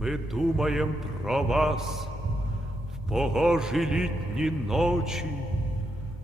Ми думаєм про вас в погожі літні ночі,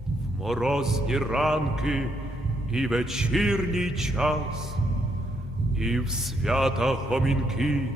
в морозні ранки і вечірній час, і в свята гомінки,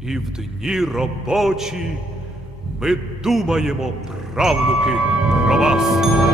і в дні робочі. Ми думаємо, правнуки, про вас.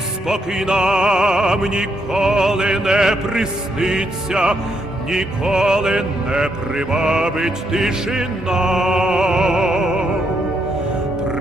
Спокій нам ніколи не присниться, ніколи не привабить тишина.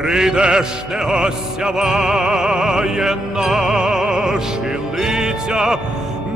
Прийдеш, не осяває наші лиця,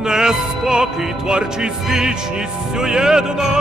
неспокій творчий з вічністю єдна.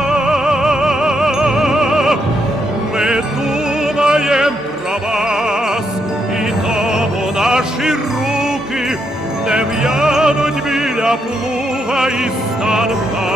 Ми думаєм про вас, і тому наші руки не в'януть біля плуга і станка.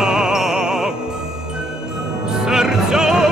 Серця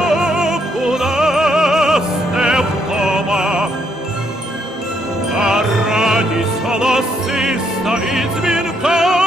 голосиста і дзвінка.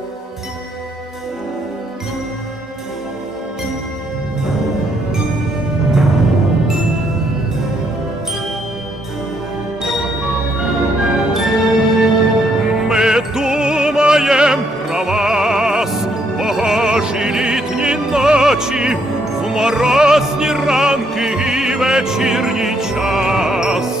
Ночі, в морозні ранки і вечірній час.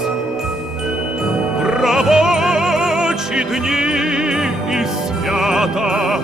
В робочі дні і свята,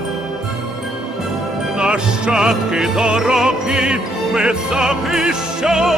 нащадки дороги ми захищаємо.